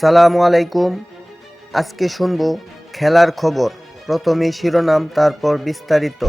আসসালামু আলাইকুম। আজকে শুনব খেলার খবর। প্রথমে শিরোনাম, তারপর বিস্তারিত।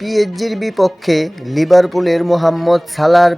পিএইচজির বিপক্ষে লিভারপুলের মোহাম্মদ সালার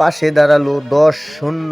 পাশে দাঁড়াল দশ শূন্য।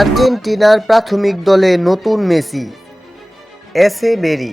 আর্জেন্টিনার প্রাথমিক দলে নতুন মেসি। এসে বেরি।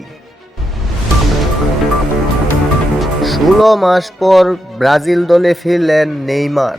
ষোলো মাস পর ব্রাজিল দলে ফিরলেন নেইমার।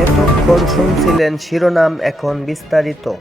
এতক্ষণ শুনছিলেন শিরোনাম এখন বিস্তারিত।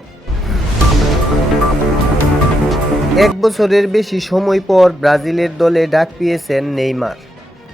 এক বছরের বেশি সময় পর ব্রাজিলের দলে ডাক পেয়েছেন নেইমার।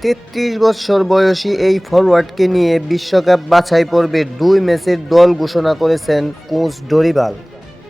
তেত্রিশ বছর বয়সী এই ফরওয়ার্ডকে নিয়ে বিশ্বকাপ বাছাই পর্বের দুই ম্যাচের দল ঘোষণা করেছেন কোচ ডরিবাল।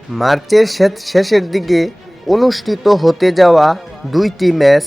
মার্চের শেষ- শেষের দিকে অনুষ্ঠিত হতে যাওয়া দুইটি ম্যাচ।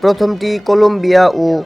প্রথমটি কলম্বিয়া ও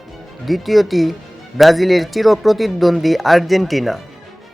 দ্বিতীয়টি ব্রাজিলের চিরপ্রতিদ্বন্দ্বী আর্জেন্টিনা।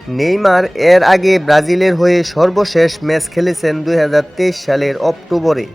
নেইমার এর আগে ব্রাজিলের হয়ে সর্বশেষ ম্যাচ খেলেছেন দুই হাজার তেইশ সালের অক্টোবরে।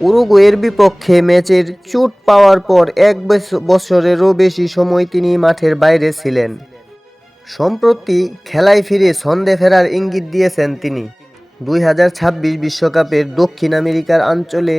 উরুগুয়ের বিপক্ষে ম্যাচের চোট পাওয়ার পর এক বছ- বছরেরও বেশি সময় তিনি মাঠের বাইরে ছিলেন। সম্প্রতি খেলায় ফিরে ছন্দে ফেরার ইঙ্গিত দিয়েছেন তিনি। দুই হাজার ছাব্বিশ বিশ্বকাপের দক্ষিণ আমেরিকার অঞ্চলে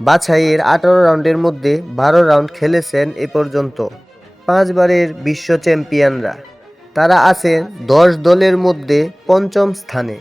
বাছাইয়ের আঠারো রাউন্ডের মধ্যে বারো রাউন্ড খেলেছেন এ পর্যন্ত। পাঁচবারের বিশ্ব চ্যাম্পিয়নরা। তারা আছে দশ দলের মধ্যে পঞ্চম স্থানে।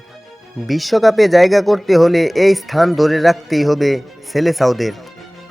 বিশ্বকাপে জায়গা করতে হলে এই স্থান ধরে রাখতেই হবে সেলেসাউদের।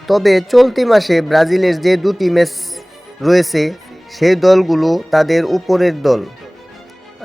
তবে চলতি মাসে ব্রাজিলের যে দুটি ম্যাচ রয়েছে সেই দলগুলো তাদের উপরের দল।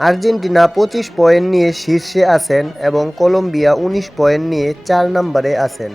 আর্জেন্টিনা পঁচিশ পয়েন্ট নিয়ে শীর্ষে আছেন এবং কলম্বিয়া উনিশ পয়েন্ট নিয়ে চার নম্বরে আছেন।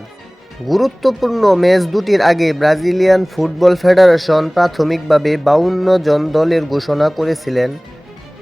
গুরুত্বপূর্ণ ম্যাচ দুটির আগে ব্রাজিলিয়ান ফুটবল ফেডারেশন প্রাথমিকভাবে বাউন্ন জন দলের ঘোষণা করেছিলেন।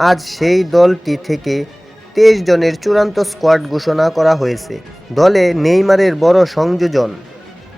আজ সেই দলটি থেকে তেইশ জনের চূড়ান্ত স্কোয়াড ঘোষণা করা হয়েছে। দলে নেইমারের বড় সংযোজন।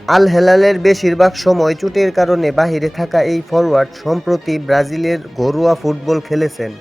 আল হেলালের বেশিরভাগ সময় চোটের কারণে বাহিরে থাকা এই ফরওয়ার্ড সম্প্রতি ব্রাজিলের ঘরোয়া ফুটবল খেলেছেন।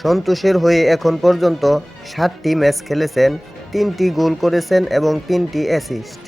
সন্তোষের হয়ে এখন পর্যন্ত সাতটি ম্যাচ খেলেছেন, তিনটি গোল করেছেন এবং তিনটি অ্যাসিস্ট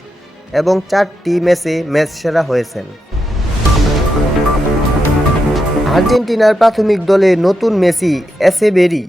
এবং চারটি ম্যাচে ম্যাচ সেরা হয়েছেন। আর্জেন্টিনার প্রাথমিক দলে নতুন মেসি, এসেবেরি।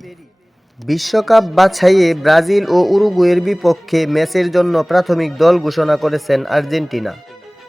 বিশ্বকাপ বাছাইয়ে ব্রাজিল ও উরুগুয়ের বিপক্ষে ম্যাচের জন্য প্রাথমিক দল ঘোষণা করেছেন আর্জেন্টিনা।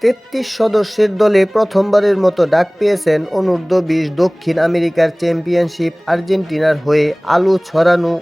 তেত্রিশ সদস্যের দলে প্রথমবারের মতো ডাক পেয়েছেন অনূর্ধ্ব বিশ দক্ষিণ আমেরিকার চ্যাম্পিয়নশিপ আর্জেন্টিনার হয়ে আলু ছড়ানো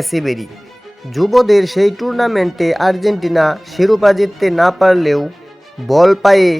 এসিবেরি। যুবদের সেই টুর্নামেন্টে আর্জেন্টিনা শিরোপা জিততে না পারলেও বল পায়ে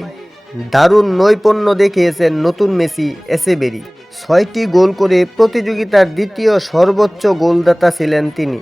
দারুণ নৈপুণ্য দেখিয়েছেন নতুন মেসি এসেবেরি। ছয়টি গোল করে প্রতিযোগিতার দ্বিতীয় সর্বোচ্চ গোলদাতা ছিলেন তিনি।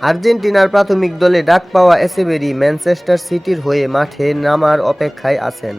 আর্জেন্টিনার প্রাথমিক দলে ডাক পাওয়া এসেবেরি ম্যানচেস্টার সিটির হয়ে মাঠে নামার অপেক্ষায় আছেন।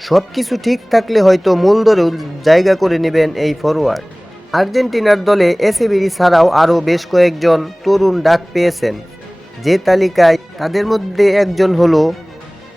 সব কিছু ঠিক থাকলে হয়তো মূল দরেও জায়গা করে নেবেন এই ফরোয়ার্ড। আর্জেন্টিনার দলে এসেবেরি ছাড়াও আরও বেশ কয়েকজন তরুণ ডাক পেয়েছেন। যে তালিকায় তাদের মধ্যে একজন হল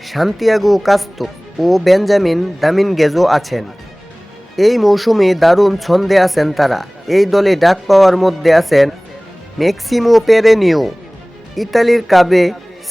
শান্তিয়াগো কাস্তো ও বেঞ্জামিন দামিনগেজো আছেন। এই মৌসুমে দারুণ ছন্দে আছেন তারা। এই দলে ডাক পাওয়ার মধ্যে আছেন মেক্সিমো পেরেনিও ইতালির কাবে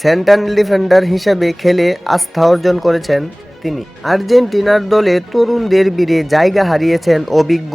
সেন্টার ডিফেন্ডার হিসাবে খেলে আস্থা অর্জন করেছেন তিনি। আর্জেন্টিনার দলে তরুণদের বীরে জায়গা হারিয়েছেন অভিজ্ঞ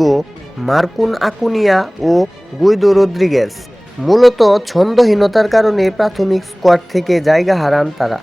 মার্কুন আকুনিয়া ও গুইদো রদ্রিগেজ। মূলত ছন্দহীনতার কারণে প্রাথমিক স্কোয়াড থেকে জায়গা হারান তারা।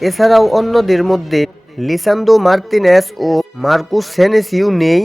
এছাড়াও অন্যদের মধ্যে লিসান্দো মার্তিনেস ও মার্কুস সেনেসিউ নেই।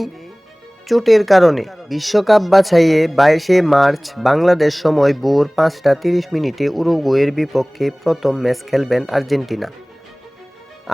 চোটের কারণে। বিশ্বকাপ বাছাইয়ে বাইশে মার্চ বাংলাদেশ সময় ভোর পাঁচটা তিরিশ মিনিটে উরুগুয়ের বিপক্ষে প্রথম ম্যাচ খেলবেন আর্জেন্টিনা।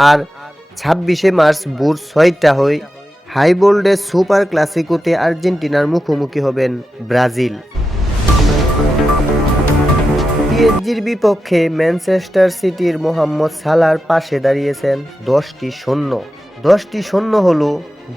আর ছাব্বিশে মার্চ ভোর ছয়টা হয় হাইবোল্ডে সুপার ক্লাসিকোতে আর্জেন্টিনার মুখোমুখি হবেন ব্রাজিল। পিএসজির বিপক্ষে ম্যানচেস্টার সিটির মোহাম্মদ সালার পাশে দাঁড়িয়েছেন দশটি শূন্য। দশটি শূন্য হলো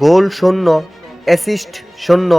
গোল শূন্য অ্যাসিস্ট শূন্য,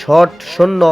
শট শূন্য,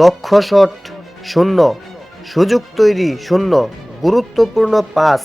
লক্ষ্য শট শূন্য, সুযোগ তৈরি শূন্য, গুরুত্বপূর্ণ পাস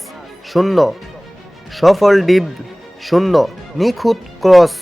শূন্য, সফল ডিব শূন্য, নিখুঁত ক্রস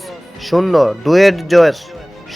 শূন্য, ডুয়েট জয়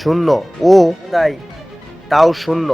শূন্য ও তাই তাও শূন্য।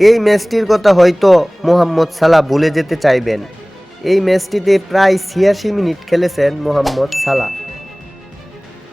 এই ম্যাচটির কথা হয়তো মোহাম্মদ সালা ভুলে যেতে চাইবেন। এই ম্যাচটিতে প্রায় ছিয়াশি মিনিট খেলেছেন মোহাম্মদ সালাহ।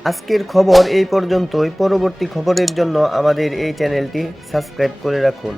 আজকের খবর এই পর্যন্তই। পরবর্তী খবরের জন্য আমাদের এই চ্যানেলটি সাবস্ক্রাইব করে রাখুন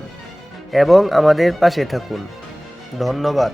এবং আমাদের পাশে থাকুন। ধন্যবাদ।